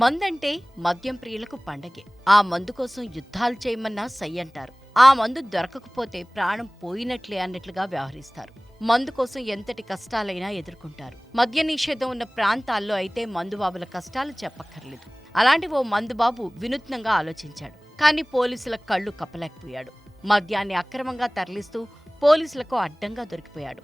మందంటే మద్యం ప్రియులకు పండగే. ఆ మందు కోసం యుద్ధాలు చేయమన్నా సై అంటారు. ఆ మందు దొరకకపోతే ప్రాణం పోయినట్లే అన్నట్లుగా వ్యవహరిస్తారు. మందు కోసం ఎంతటి కష్టాలైనా ఎదుర్కొంటారు. మద్య నిషేధం ఉన్న ప్రాంతాల్లో అయితే మందుబాబుల కష్టాలు చెప్పక్కర్లేదు. అలాంటి ఓ మందుబాబు వినూత్నంగా ఆలోచించాడు. కానీ పోలీసుల కళ్ళు కప్పలేకపోయాడు. మద్యాన్ని అక్రమంగా తరలిస్తూ పోలీసులకు అడ్డంగా దొరికిపోయాడు.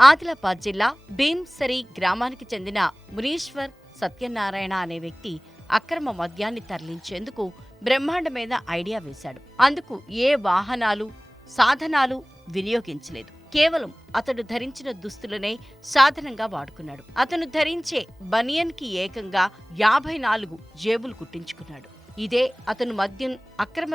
ఆదిలాబాద్ జిల్లా భీమ్సరి గ్రామానికి చెందిన మునీశ్వర్ సత్యనారాయణ అనే వ్యక్తి అక్రమ మద్యాన్ని తరలించేందుకు బ్రహ్మాండమైన ఐడియా వేశాడు. అందుకు ఏ వాహనాలు సాధనాలు వినియోగించలేదు. కేవలం అతడు ధరించిన దుస్తులనే సాధనంగా వాడుకున్నాడు. అతను ధరించే బనియన్కి ఏకంగా యాభై నాలుగు జేబులు కుట్టించుకున్నాడు. ఇదే అతను మద్యం అక్రమ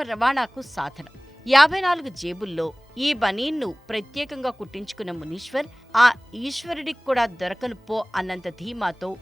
రవాణాకు సాధనం. యాభై నాలుగు జేబుల్లో ఈ బనీన్ను ప్రత్యేకంగా కుట్టించుకున్న మునీశ్వర్ ఆ ఈశ్వరుడికి కూడా దొరకను పో అన్నంత ధీమాతో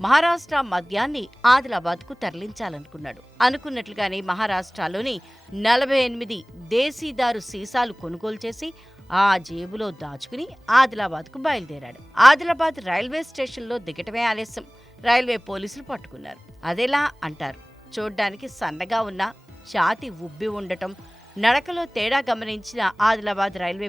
మహారాష్ట్ర మద్యాన్ని ఆదిలాబాద్కు తరలించాలనుకున్నాడు. అనుకున్నట్లుగానే మహారాష్ట్రలోని నలభై ఎనిమిది దేశీదారు సీసాలు కొనుగోలు చేసి ఆ జేబులో దాచుకుని ఆదిలాబాద్కు బయలుదేరాడు. ఆదిలాబాద్ రైల్వే స్టేషన్లో దిగటమే ఆలస్యం. రైల్వే పోలీసులు పట్టుకున్నారు. అదెలా అంటారు. చూడ్డానికి సన్నగా ఉన్న ఛాతి ఉబ్బి ఉండటం నడకలో తేడా గమనించిన ఆదిలాబాద్ రైల్వే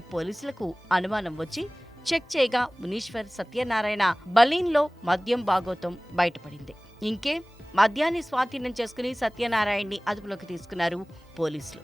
పోలీసులకు అనుమానం వచ్చి చెక్ చేయగా మునీశ్వర్ సత్యనారాయణ బలీన్లో మద్యం భాగోతం బయటపడింది. ఇంకే మద్యాన్ని స్వాధీనం చేసుకుని సత్యనారాయణని అదుపులోకి తీసుకున్నారు పోలీసులు.